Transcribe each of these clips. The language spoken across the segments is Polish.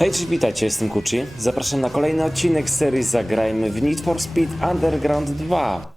Hej, cześć, witajcie, jestem Kuchi. Zapraszam na kolejny odcinek serii Zagrajmy w Need for Speed Underground 2.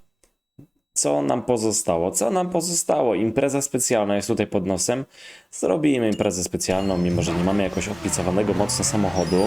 Co nam pozostało? Co nam pozostało? Impreza specjalna jest tutaj pod nosem. Zrobimy imprezę specjalną, mimo że nie mamy jakoś odpicowanego mocno samochodu.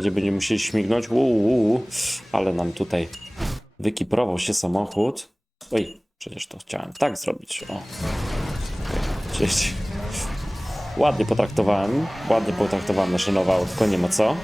Gdzie będziemy musieli śmignąć. Uu, uu, ale nam tutaj wykiprował się samochód. Oj, przecież to chciałem tak zrobić. O. Cześć. Ładnie potraktowałem. Ładnie potraktowałem nasze nowe autko, nie ma co.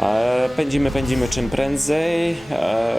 E, pędzimy, pędzimy czym prędzej. E,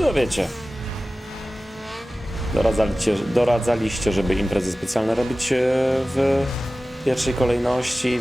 no wiecie. Doradzaliście, doradzaliście, żeby imprezy specjalne robić e, w pierwszej kolejności.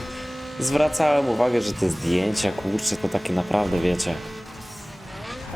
Zwracałem uwagę, że te zdjęcia, kurczę, to takie naprawdę, wiecie,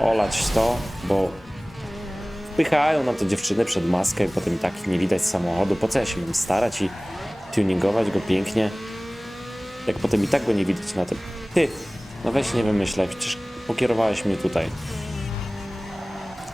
olać to, bo wpychają na to dziewczyny przed maskę i potem i tak nie widać samochodu. Po co ja się mam starać i tuningować go pięknie, jak potem i tak go nie widać na tym. Ty, no weź nie wymyślaj, przecież pokierowałeś mnie tutaj.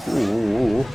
Uuu.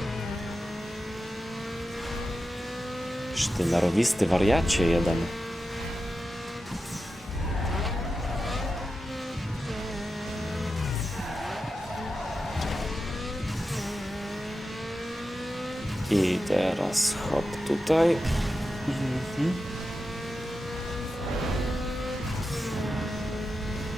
Ty narowisty wariacie jeden. I teraz hop tutaj. Mhm.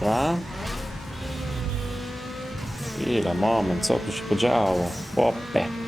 Dobra. Chwila, moment, co tu się podziało? Chłopie.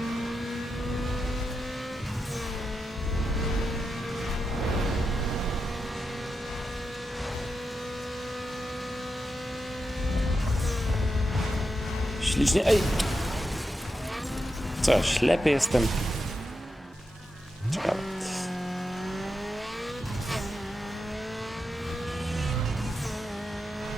Ślicznie, ej! Co, ślepy jestem? Ciekawe.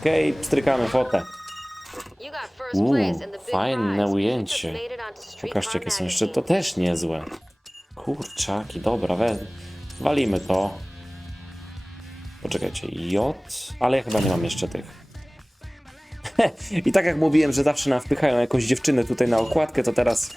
Okej, pstrykamy fotę. Uuu, fajne ujęcie. Pokażcie, jakie są jeszcze, to też niezłe. Kurczaki, dobra, we, walimy to. Poczekajcie, J, ale ja chyba nie mam jeszcze tych. I tak jak mówiłem, że zawsze nam wpychają jakąś dziewczynę tutaj na okładkę, to teraz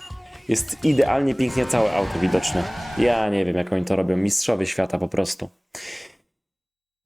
jest idealnie pięknie całe auto widoczne. Ja nie wiem, jak oni to robią. Mistrzowie świata po prostu.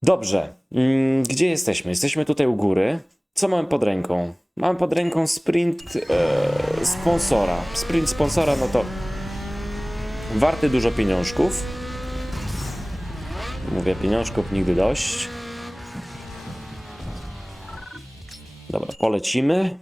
Dobrze. Mm, Gdzie jesteśmy? Jesteśmy tutaj u góry. Co mamy pod ręką? Mamy pod ręką sprint e, sponsora. Sprint sponsora, no to warty dużo pieniążków. Mówię pieniążków nigdy dość. Polecimy.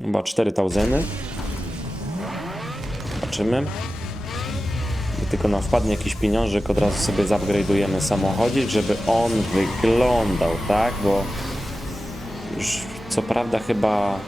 Chyba 4000. Zobaczymy. Gdy tylko nam wpadnie jakiś pieniążek, od razu sobie zupgrade'ujemy samochodzik, żeby on wyglądał, tak? Bo już co prawda chyba...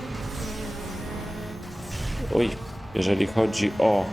Oj, jeżeli chodzi o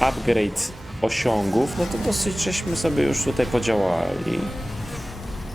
upgrade osiągów, no to dosyć żeśmy sobie już tutaj podziałali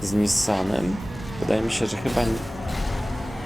z Nissanem. Wydaje mi się, że chyba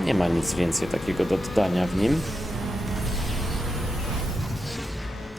nie ma nic więcej takiego do dodania w nim.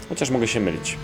Chociaż mogę się mylić.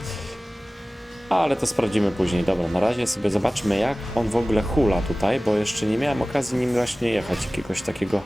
Ale to sprawdzimy później. Dobra, na razie sobie zobaczmy, jak on w ogóle hula tutaj, bo jeszcze nie miałem okazji nim właśnie jechać jakiegoś takiego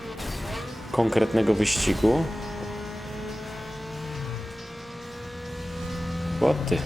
konkretnego wyścigu. Łoty.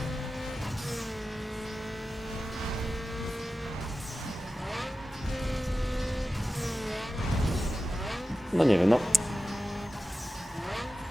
No nie wiem, no.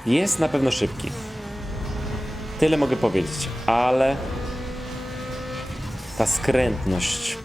Jest na pewno szybki. Tyle mogę powiedzieć, ale ta skrętność.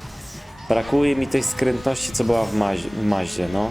Brakuje mi tej skrętności, co była w, Mazie, w no.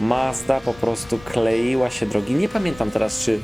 Mazda po prostu kleiła się drogi. Nie pamiętam teraz, czy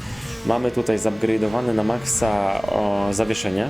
mamy tutaj zupgrade'owane na maksa o, zawieszenie.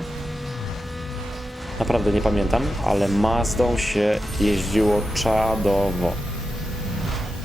Naprawdę nie pamiętam, ale Mazdą się jeździło czadowo.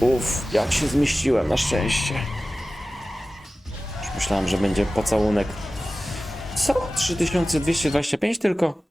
Uff, jak się zmieściłem, na szczęście. Już myślałem, że będzie pocałunek. Co? 3225 tylko?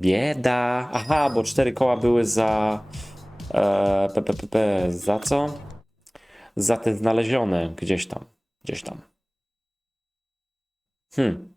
Bieda. Aha, bo cztery koła były za p, p, p, p, za co? Za te znalezione gdzieś tam. Gdzieś tam. Hmm.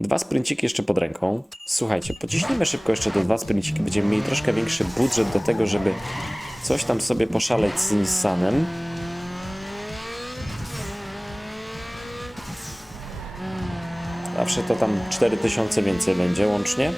Dwa sprinciki jeszcze pod ręką. Słuchajcie, pociśnijmy szybko jeszcze te dwa sprinciki. Będziemy mieli troszkę większy budżet do tego, żeby coś tam sobie poszaleć z Nissanem. Zawsze to tam 4000 więcej będzie łącznie.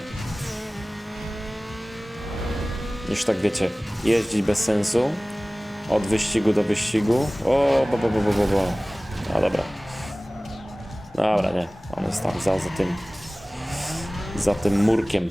Niż tak wiecie, jeździć bez sensu. Od wyścigu do wyścigu. O, bo, bo, bo, bo, bo. No dobra. Dobra, nie. On jest tam za, za tym. Za tym murkiem.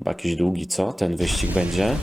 Chyba jakiś długi, co? Ten wyścig będzie.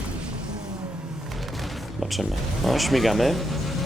Zobaczymy. No, śmigamy.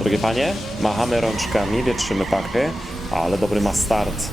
Drogie panie, machamy rączkami, wietrzymy pachy. Ale dobry ma start.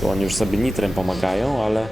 Tu oni już sobie nitrem pomagają, ale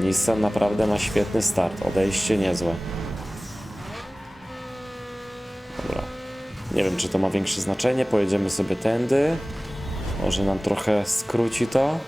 Nissan naprawdę ma świetny start. Odejście niezłe. Dobra. Nie wiem, czy to ma większe znaczenie. Pojedziemy sobie tędy. Może nam trochę skróci to.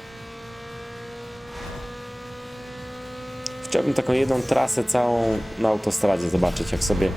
Chciałbym taką jedną trasę całą na autostradzie zobaczyć, jak sobie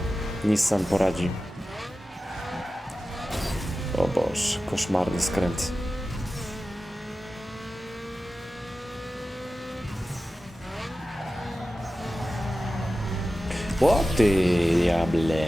Nissan poradzi. O Boże, koszmarny skręt. O ty diable.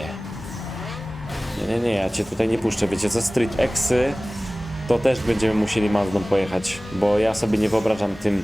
Nie, nie, nie, ja cię tutaj nie puszczę. Wiecie co, Street Xy to też będziemy musieli Mazdą pojechać, bo ja sobie nie wyobrażam tym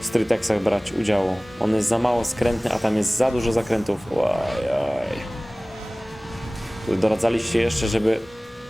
w Street Xach brać udziału. On jest za mało skrętny, a tam jest za dużo zakrętów. Ojoj. Tu doradzaliście jeszcze, żeby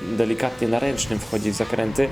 delikatnie na ręcznym wchodzić w zakręty.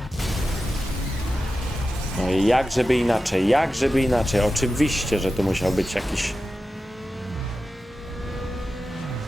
No i jak żeby inaczej, jak żeby inaczej. Oczywiście, że tu musiał być jakiś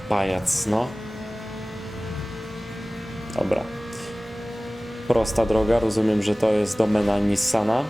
pajac, no. Dobra. Prosta droga, rozumiem, że to jest domena Nissana.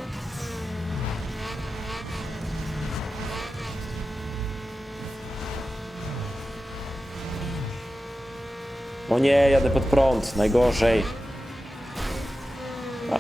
O nie, jadę pod prąd, najgorzej.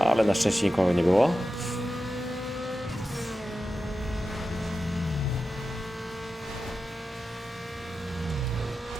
Ale na szczęście nikogo nie było.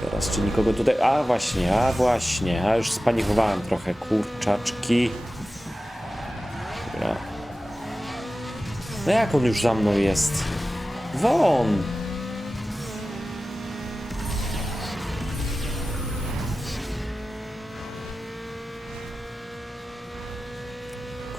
Teraz czy nikogo tutaj... A właśnie, a właśnie, a już spanikowałem trochę, kurczaczki. No jak on już za mną jest? Won!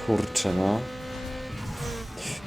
Kurczę, no.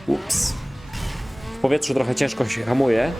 Ups. W powietrzu trochę ciężko się hamuje.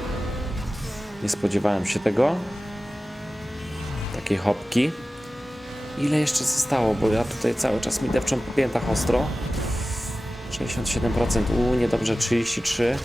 Nie spodziewałem się tego. Takiej hopki. Ile jeszcze zostało? Bo ja tutaj cały czas mi depczą po piętach ostro. 67%. U, niedobrze 33.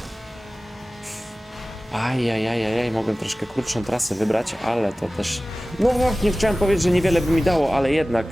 Ajajajajaj, mogłem troszkę krótszą trasę wybrać, ale to też... No nie chciałem powiedzieć, że niewiele by mi dało, ale jednak...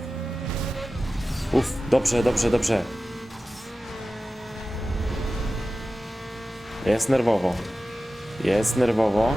Uff, dobrze, dobrze, dobrze. Jest nerwowo. Jest nerwowo.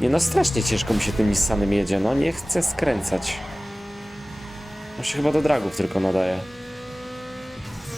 Nie no, strasznie ciężko mi się tym Nissanem jedzie, no nie chcę skręcać. On się chyba do dragów tylko nadaje.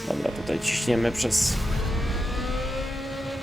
Dobra, tutaj ciśniemy przez...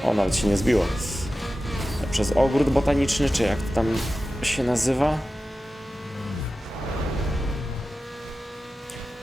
O, nawet się nie zbiło. Przez ogród botaniczny, czy jak to tam się nazywa?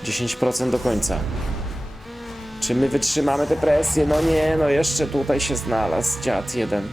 10% do końca. Czy my wytrzymamy tę presję? No nie, no jeszcze tutaj się znalazł dziad jeden.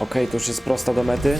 Okej, to już jest prosta do mety.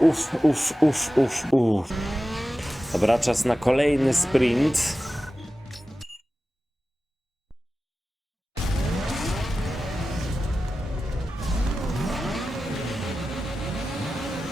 Uf, uf, uf, uf, uf. Dobra, czas na kolejny sprint.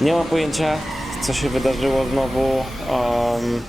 Nie mam pojęcia, co się wydarzyło znowu. Um,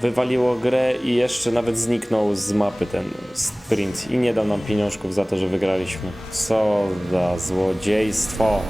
wywaliło grę i jeszcze nawet zniknął z mapy ten sprint i nie dał nam pieniążków za to, że wygraliśmy. Co za złodziejstwo.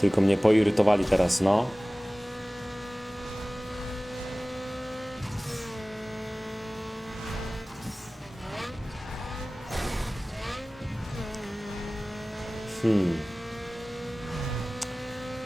Tylko mnie poirytowali teraz, no. Hmm.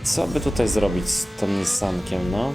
Co by tutaj zrobić z tym Nissankiem, no?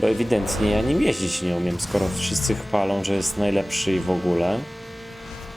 Bo ewidentnie ja nim jeździć nie umiem, skoro wszyscy chwalą, że jest najlepszy i w ogóle.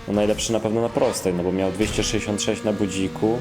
No najlepszy na pewno na prostej, no bo miał 266 na budziku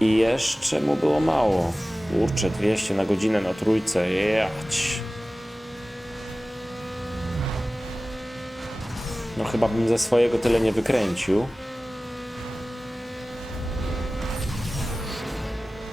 i jeszcze mu było mało. Kurczę, 200 na godzinę na trójce, jać. No chyba bym ze swojego tyle nie wykręcił.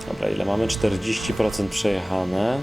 Dobra, ile mamy? 40% przejechane.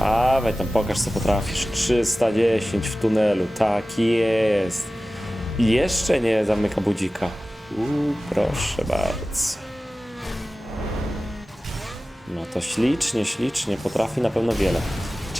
A, weź tam pokaż co potrafisz. 310 w tunelu, tak jest. Jeszcze nie zamyka budzika. Uuu, proszę bardzo. No to ślicznie, ślicznie, potrafi na pewno wiele.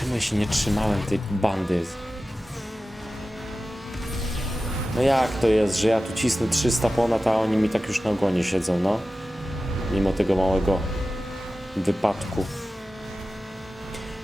Czemu ja się nie trzymałem tej bandy? No jak to jest, że ja tu cisnę 300 ponad, a oni mi tak już na ogonie siedzą, no? Mimo tego małego wypadku.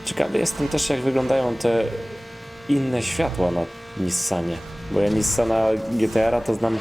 Ciekawy jestem też, jak wyglądają te inne światła na Nissanie. Bo ja Nissana GTR-a to znam,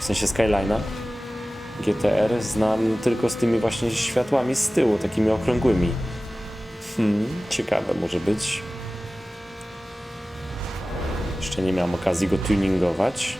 w sensie Skyline'a. GTR znam tylko z tymi właśnie światłami z tyłu, takimi okrągłymi. Hmm, ciekawe może być. Jeszcze nie miałem okazji go tuningować.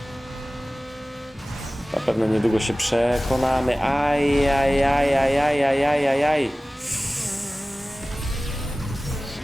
Na pewno niedługo się przekonamy. Aj, aj, aj, aj, aj, aj, aj.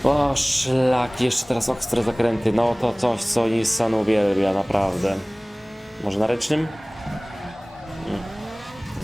O, szlak, jeszcze teraz ostre zakręty. No to coś, co Nissan uwielbia, naprawdę. Może na ręcznym?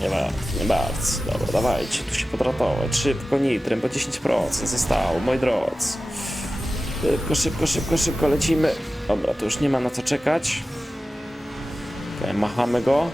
Nie bardzo, nie bardzo. Dobra, dawajcie, tu się podratować. Szybko, nitrem, bo 10% zostało, moi drodzy. Szybko, szybko, szybko, szybko lecimy. Dobra, to już nie ma na co czekać. Okay, machamy go.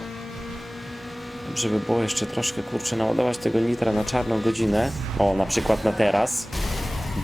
Dobrze by było jeszcze troszkę, kurczę, naładować tego nitra na czarną godzinę. O, na przykład na teraz.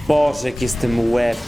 Boże, jak jest tym łeb.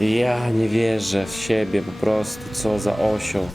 Ja nie wierzę w siebie, po prostu, co za osioł.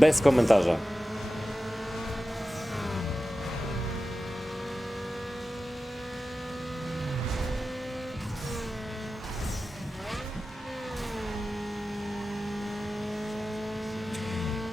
Bez komentarza.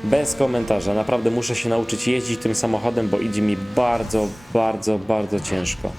Bez komentarza. Naprawdę muszę się nauczyć jeździć tym samochodem, bo idzie mi bardzo, bardzo, bardzo ciężko.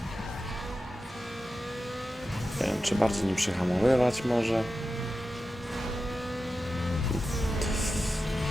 Nie wiem, czy bardziej nie przyhamowywać może.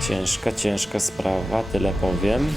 Ciężka, ciężka sprawa, tyle powiem.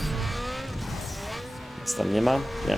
Nic tam nie ma? Nie.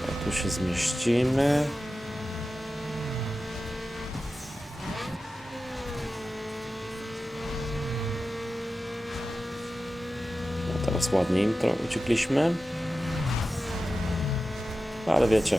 Dobra, tu się zmieścimy. No teraz ładnie im uciekliśmy. No, ale wiecie,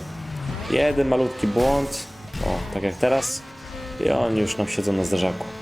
jeden malutki błąd, o, tak jak teraz, i oni już nam siedzą na zderzaku.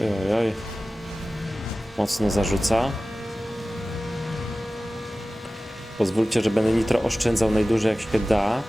Oj. Mocno zarzuca. Pozwólcie, że będę nitro oszczędzał najdłużej jak się da.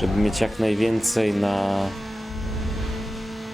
Żeby mieć jak najwięcej na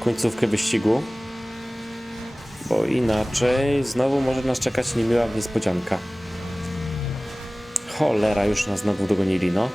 końcówkę wyścigu. Bo inaczej znowu może nas czekać niemiła niespodzianka. Cholera, już nas znowu dogonili, no.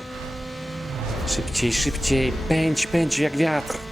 Szybciej, szybciej, pędź, pędź jak wiatr.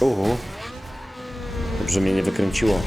Uhu. Dobrze mnie nie wykręciło.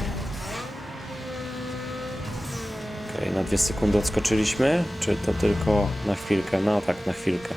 Okej, na dwie sekundy odskoczyliśmy. Czy to tylko na chwilkę? No tak, na chwilkę.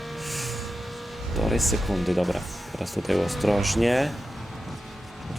Półtorej sekundy, dobra. Teraz tutaj ostrożnie.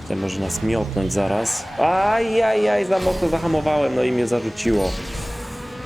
Tutaj może nas miotnąć zaraz. Aj, aj, aj, za mocno zahamowałem, no i mnie zarzuciło.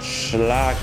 Szlak.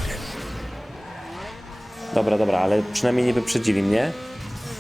Dobra, dobra, ale przynajmniej nie wyprzedzili mnie.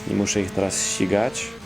Nie muszę ich teraz ścigać.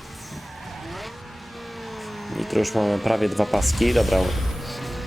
Nitro już mamy prawie dwa paski. Dobra,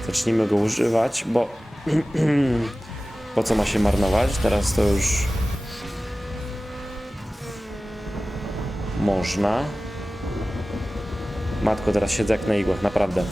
zacznijmy go używać, bo po co ma się marnować? Teraz to już można. Matko, teraz siedzę jak na igłach, naprawdę.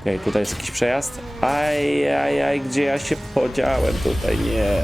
Okej, tutaj jest jakiś przejazd. Aj, aj, aj, gdzie ja się podziałem tutaj? Nie.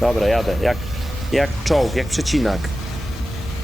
Dobra, jadę. Jak, jak czołg, jak przecinak.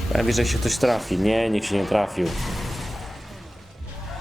Prawie, że się ktoś trafi. Nie, nikt się nie trafił.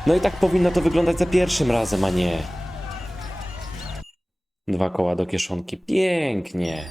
No i tak powinno to wyglądać za pierwszym razem, a nie. Dwa koła do kieszonki. Pięknie.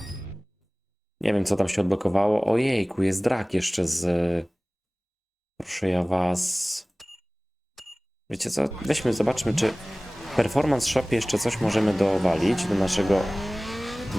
Nie wiem, co tam się odblokowało. Ojejku, jest drak jeszcze z... Proszę ja was... Wiecie co? Weźmy, zobaczmy, czy w Performance Shopie jeszcze coś możemy dowalić do naszego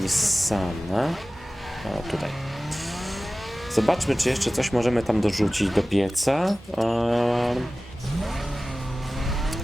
Nissana. O, tutaj. Zobaczmy, czy jeszcze coś możemy tam dorzucić do pieca. Ehm,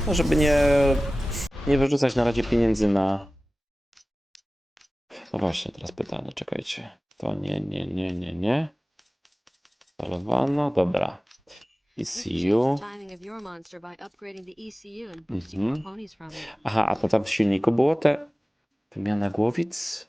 no, żeby nie, nie wyrzucać na razie pieniędzy na... No właśnie, teraz pytanie, czekajcie. To nie, nie, nie, nie, nie. Instalowano, dobra. ECU. boosting Mhm. Aha, a to tam w silniku było te... Wymiana głowic?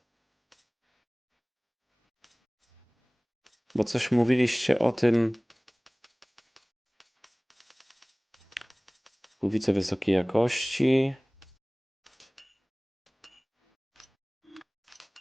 Bo coś mówiliście o tym... Głowice wysokiej jakości.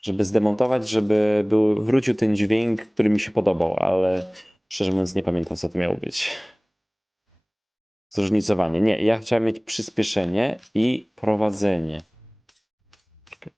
Żeby zdemontować, żeby był, wrócił ten dźwięk, który mi się podobał, ale szczerze mówiąc nie pamiętam, co to miało być. Zróżnicowanie. Nie, ja chciałem mieć przyspieszenie i prowadzenie.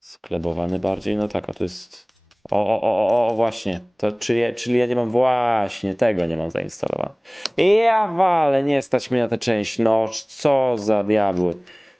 Sklebowany bardziej, no tak, a to jest... O, o, o, o, właśnie. To, czyli, ja- czyli ja nie mam właśnie tego nie mam zainstalowane. Ja wale, nie stać mnie na tę część. No, co za diabły.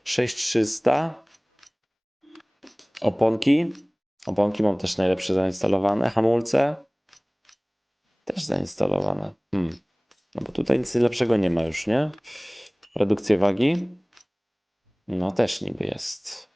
6300. Oponki. Oponki mam też najlepsze zainstalowane. Hamulce. Też zainstalowane. Hmm. No bo tutaj nic lepszego nie ma już, nie? Redukcję wagi. No też niby jest.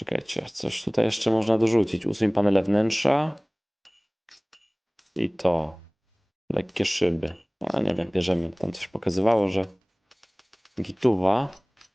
Czekajcie, coś tutaj jeszcze można dorzucić. Usuń panele wnętrza. I to. Lekkie szyby. No nie wiem, bierzemy. Tam coś pokazywało, że gituwa.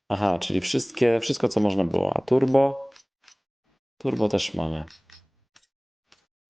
Aha, czyli wszystkie, wszystko co można było. A turbo? Turbo też mamy.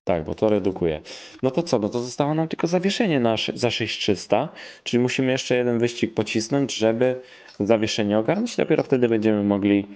Tak, bo to redukuje. No to co? No to zostało nam tylko zawieszenie na, za 6300, czyli musimy jeszcze jeden wyścig pocisnąć, żeby zawieszenie ogarnąć. Dopiero wtedy będziemy mogli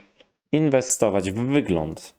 inwestować w wygląd.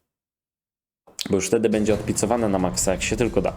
Bo już wtedy będzie odpicowane na maksa, jak się tylko da.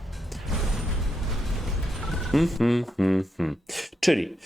Hmm, hmm, hmm. Czyli,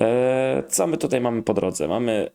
e, co my tutaj mamy po drodze? Mamy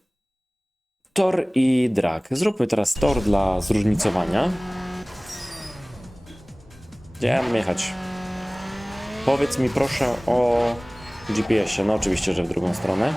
tor i drag. Zróbmy teraz tor dla zróżnicowania. Gdzie ja mam jechać? Powiedz mi proszę o GPS-ie. No oczywiście, że w drugą stronę.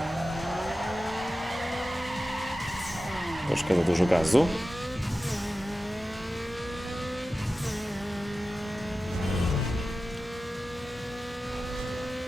Troszkę za dużo gazu.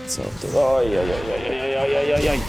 Co to? Oj, oj, oj, oj, oj, oj, oj, oj.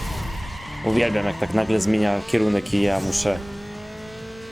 Uwielbiam, jak tak nagle zmienia kierunek i ja muszę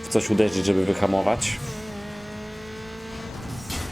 w coś uderzyć, żeby wyhamować.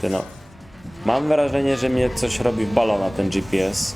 Ty no. Mam wrażenie, że mnie coś robi w balona ten GPS.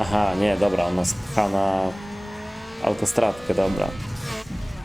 Aha, nie, dobra, ona spycha na autostradkę, dobra.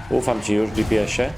Ufam ci już, GPS-ie.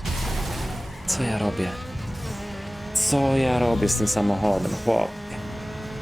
Co ja robię? Co ja robię z tym samochodem, chłopie?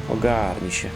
Ogarnij się.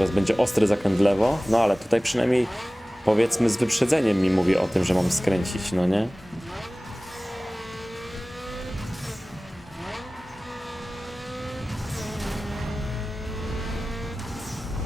Teraz będzie ostry zakręt w lewo, no ale tutaj przynajmniej powiedzmy z wyprzedzeniem mi mówi o tym, że mam skręcić, no nie?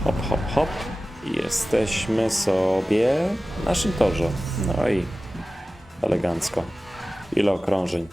Hop, hop, hop. Jesteśmy sobie w naszym torze. No i elegancko. Ile okrążeń?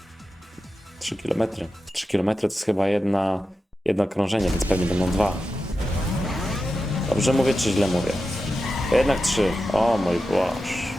3 km. 3 km to jest chyba jedna, jedno okrążenie, więc pewnie będą dwa. Dobrze mówię, czy źle mówię? Jednak trzy. O mój Boż.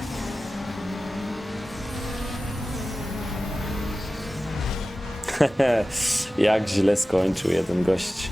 Jak źle skończył jeden gość.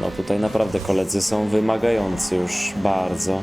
No tutaj naprawdę koledzy są wymagający już bardzo.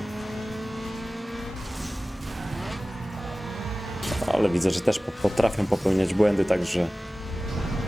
Ale widzę, że też po- potrafią popełniać błędy, także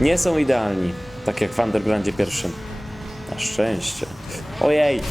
nie są idealni, tak jak w Undergroundzie pierwszym. Na szczęście. Ojej!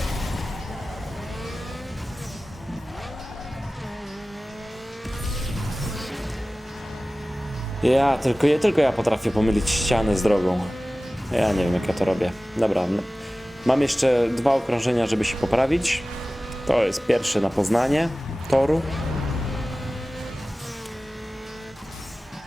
Ja, tylko, ja, tylko ja potrafię pomylić ścianę z drogą. Ja nie wiem, jak ja to robię. Dobra, m- mam jeszcze dwa okrążenia, żeby się poprawić. To jest pierwsze na poznanie toru.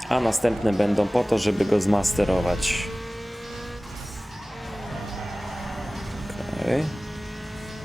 A następne będą po to, żeby go zmasterować.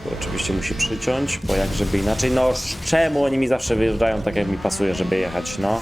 Tu Oczywiście musi przyciąć, bo jak żeby inaczej. No czemu oni mi zawsze wyjeżdżają tak jak mi pasuje, żeby jechać, no?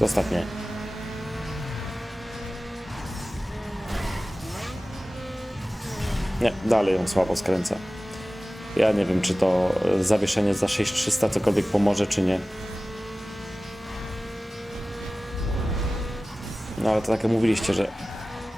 Zostaw mnie. Nie, dalej ją słabo skręca. Ja nie wiem, czy to e, zawieszenie za 6300 cokolwiek pomoże, czy nie. No ale to tak jak mówiliście, że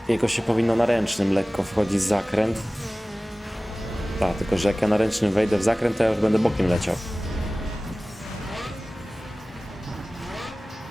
jego się powinno na ręcznym lekko wchodzić zakręt. Tak, tylko że jak ja na ręcznym wejdę w zakręt, to ja już będę bokiem leciał.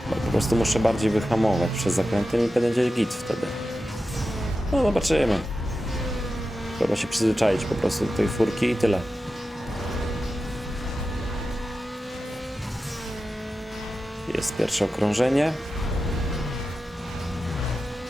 Bo po prostu muszę bardziej wyhamować przez zakręty i będzie git wtedy. No zobaczymy. Trzeba się przyzwyczaić po prostu do tej furki i tyle. Jest pierwsze okrążenie.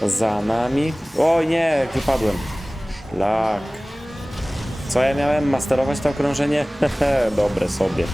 Za nami. O nie, wypadłem. Szlak. Co ja miałem? Masterować to okrążenie? Dobre sobie.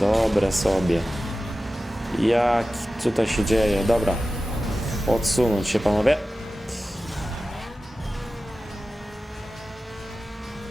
Dobre sobie. Jak tutaj się dzieje? Dobra. Odsunąć się, panowie.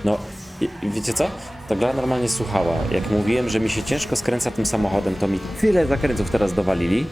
No, i, wiecie co? Ta gra normalnie słuchała. Jak mówiłem, że mi się ciężko skręca tym samochodem, to mi tyle zakrętów teraz dowalili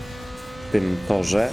w tym torze,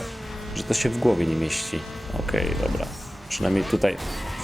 że to się w głowie nie mieści. Okej, dobra. Przynajmniej tutaj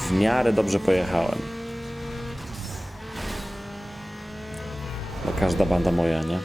w miarę dobrze pojechałem. No każda banda moja, nie?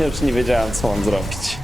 Już nie wiedziałem, co mam zrobić.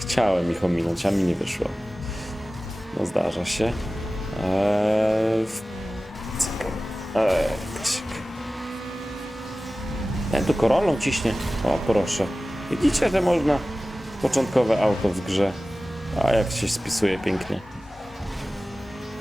Chciałem ich ominąć, a mi nie wyszło. No zdarza się. Eee. Eee. Ten tu korolą ciśnie. O, proszę. Widzicie, że można początkowe auto w grze. A jak się spisuje pięknie.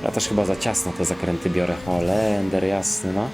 Ja też chyba za ciasno te zakręty biorę. Holender, jasny, no.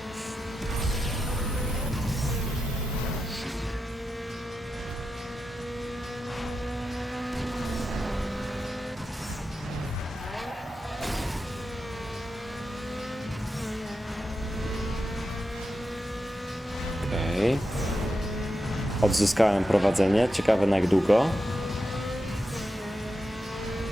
Odzyskałem prowadzenie. Ciekawe na jak długo.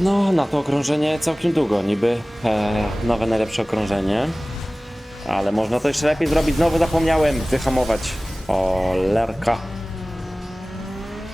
No, na to okrążenie całkiem długo. Niby e, nowe, najlepsze okrążenie. Ale można to jeszcze lepiej zrobić. Znowu zapomniałem wyhamować. O, lerka.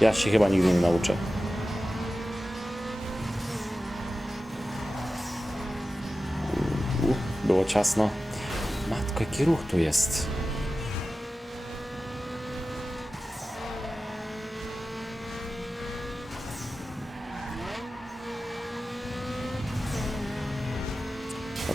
Ja się chyba nigdy nie nauczę. Było ciasno. Matko, jaki ruch tu jest.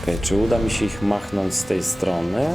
Okej, czy uda mi się ich machnąć z tej strony?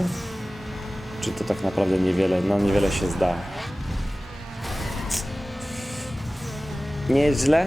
Czy to tak naprawdę niewiele, no niewiele się zda. Nieźle,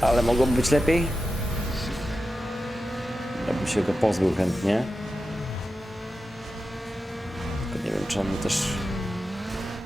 ale mogłoby być lepiej. Ja bym się go pozbył chętnie. Tylko nie wiem, czy on też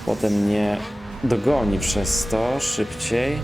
potem nie dogoni przez to szybciej.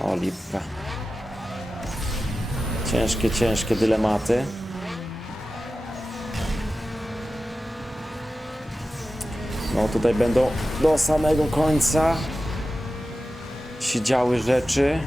O, lipka. Ciężkie, ciężkie dylematy. No tutaj będą do samego końca się działy rzeczy.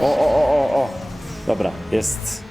O, o, o, o, o. Dobra, jest.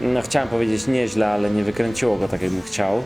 No chciałem powiedzieć nieźle, ale nie wykręciło go tak jakbym chciał.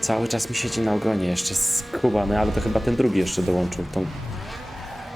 Cały czas mi siedzi na ogonie jeszcze skubany, ale to chyba ten drugi jeszcze dołączył, tą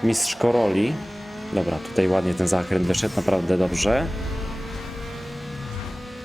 mistrz Koroli. Dobra, tutaj ładnie ten zakręt wyszedł, naprawdę dobrze.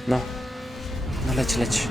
No. No leć, leć.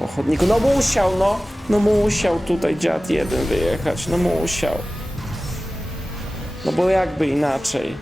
O chodniku, no musiał, no! No musiał tutaj dziad jeden wyjechać, no musiał. No bo jakby inaczej.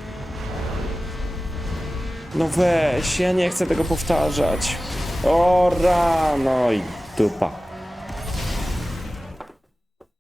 No weź, ja nie chcę tego powtarzać. O rano i dupa.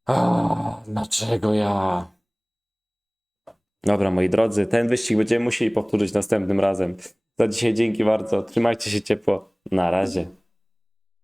A, dlaczego ja? Dobra, moi drodzy, ten wyścig będziemy musieli powtórzyć następnym razem. Za dzisiaj dzięki bardzo. Trzymajcie się ciepło. Na razie.